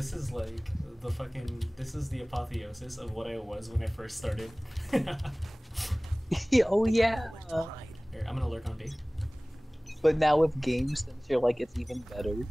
this is like the fucking. This is the apotheosis of what I was when I first started. oh yeah. Here, I'm gonna lurk on B. But now with games, since you're like, it's even better. Your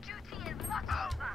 duty is not over.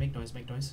Make noise, make noise.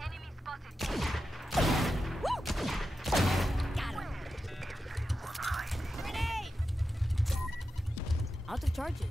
Enemy Out of charges.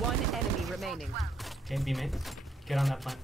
One enemy remaining. Okay, B main. Get on that plant.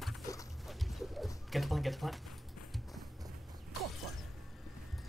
Get the plant, get the plant.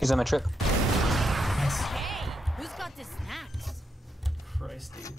He's on my trip. Hey, who's got the snacks? Christ, dude.